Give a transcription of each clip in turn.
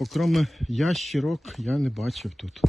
окрім ящерок, я не бачив тут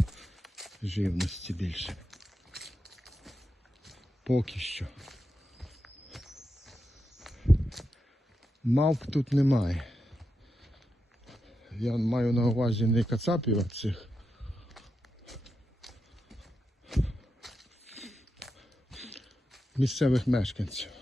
живності більше. Поки що. Мавп тут немає. Я маю на увазі не кацапів, а цих. Місцевих мешканців.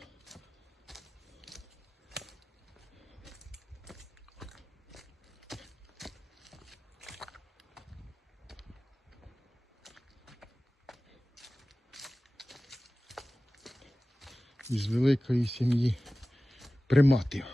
Із великої сім'ї приматів.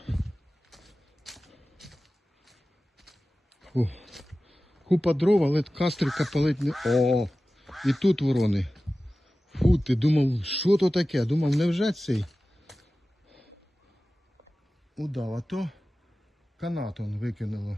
О, купа дров, але кастрика палить не. О! І тут ворони. Фу, ти думав, що то таке? Думав, невже цей? Удав, а то канат он викинуло.